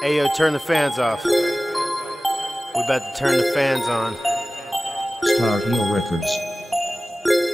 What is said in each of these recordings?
Hey yo, turn the fans off. We about to turn the fans on. Star Heel Records.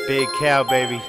Big Cal, baby.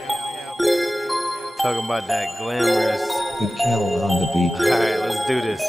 Talking about that glamorous. Big Cal on the beat. Alright, let's do this.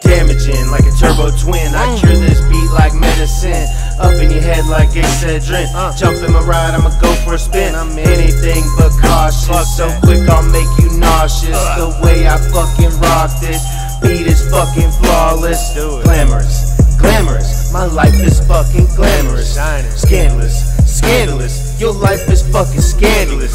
Damaging like a turbo twin. I cure this beat like medicine. Up in your head like Excedrin. Uh. Jump in my ride, I'ma go for a spin. I'm. Anything but cautious. Fuck So quick, I'll make you nauseous. Uh. The way I fucking rock this beat is fucking flawless. Do it. Glamorous, glamorous. My life is fucking glamorous. Scandalous, scandalous. Your life is fucking scandalous.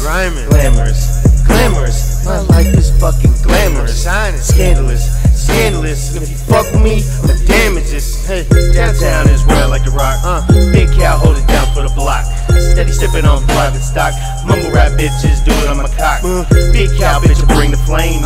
Glamorous, glamorous. My life is fucking glamorous. Scandalous, scandalous. If you fuck with me, the damages. Hey, downtown is where I like to rock. Uh. Big Cal, hold it down for the block. Steady sipping on private stock. Mumble rap bitches, do it on my cock. Uh. Big Cal, bitch, will bring the flame.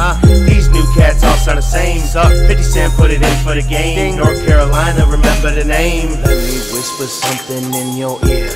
Cats all sound the same. Suck. 50 Cent put it in for the game. North Carolina, remember the name. Let me whisper something in your ear.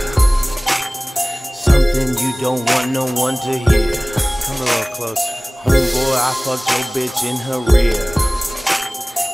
Something you don't want no one to hear. Come a little close. Homeboy, I fucked your bitch in her rear.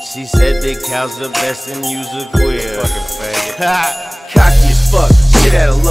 She said Big Cal's the best and you's a queer. Fucking faggot. Ha! Cocky as fuck, shit out of luck.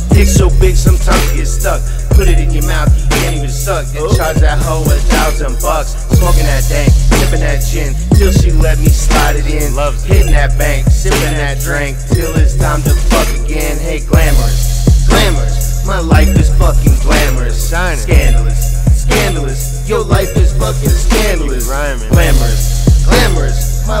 Dick so big sometimes you get stuck. Put it in your mouth, you can't even suck. Then charge that hoe a thousand bucks. Smoking that dank, sipping that gin, till she let me slide it in. Loves. Hitting that bank, sipping that drink, till it's time to fuck again. Hey, glamorous, glamorous. My life is fucking glamorous. Shining. Scandalous, scandalous. Your life is fucking scandalous. Rhyming. Glamorous, glamorous. My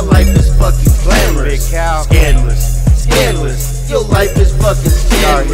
life is fucking glamorous. Big Cal. Scandalous, scandalous. Your life is fucking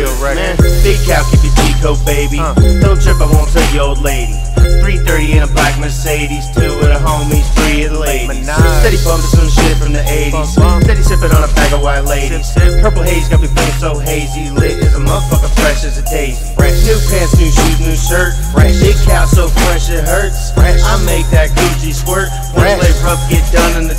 Hill man. Records. Big Cal, keep your code, baby. Huh. Don't trip, I won't tell you, old lady. 330 in a black Mercedes, two of the homies, three of the ladies. Steady bumping some shit from the 80s. Bump, bump. Steady sipping on a bag of white ladies. Purple haze got me feeling so hazy. Lit as a motherfucker, fresh as a daisy. Fresh. New pants, new shoes, new shirt. Fresh. Big Cal so fresh it hurts. Fresh. I make that Gucci squirt. When play rough, get done in the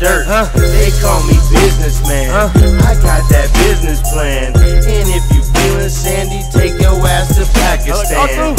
dirt. Huh. They call me businessman. Huh. I got that business plan. And if you feeling sandy, take your ass to Pakistan.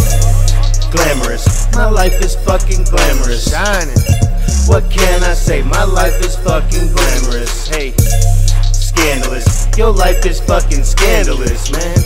Glamorous. My life is fucking glamorous. Shining. What can I say? My life is fucking glamorous. Hey, scandalous. Your life is fucking scandalous, man.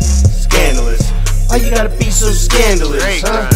Scandalous. Why you gotta be so scandalous, huh?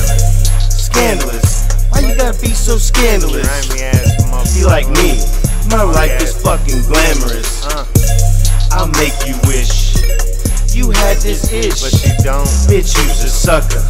Scandalous. Why you gotta be so scandalous? Be like me. My life is fucking glamorous. Uh, I'll make you wish you had this itch. but you don't. Bitch, you's a sucker.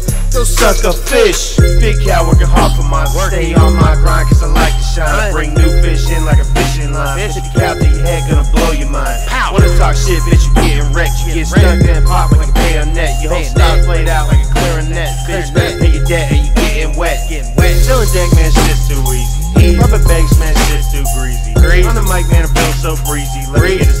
Go suck a fish. Big Cal working hard for my work. Stay on my grind cause I like to shine. Bring new fish in like a fishing line. Fish. Fish the cow to your head, gonna blow your mind. Pow. Wanna talk shit, bitch, you getting wrecked. You get stuck in pop like a bayonet. Your whole style played out like a clarinet. Bitch, better pay your debt or you getting wet. Getting wet. Selling dank, man, shit's too easy. Rubber banks, man, shit's too greasy. Greasy. On the mic, man, I feel so breezy. Let me get a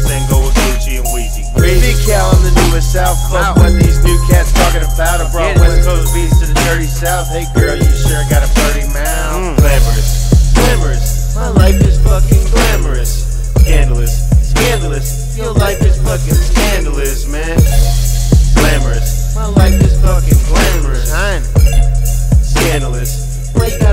South. Hey girl, you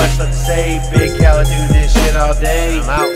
much left to say. Big Cali do this shit all day. I'm out.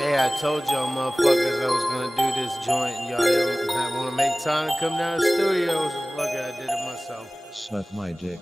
Hey, I told y'all motherfuckers I was gonna do this joint and y'all didn't want to make time to come down to the studio. Fuck I did it myself. Suck my dick.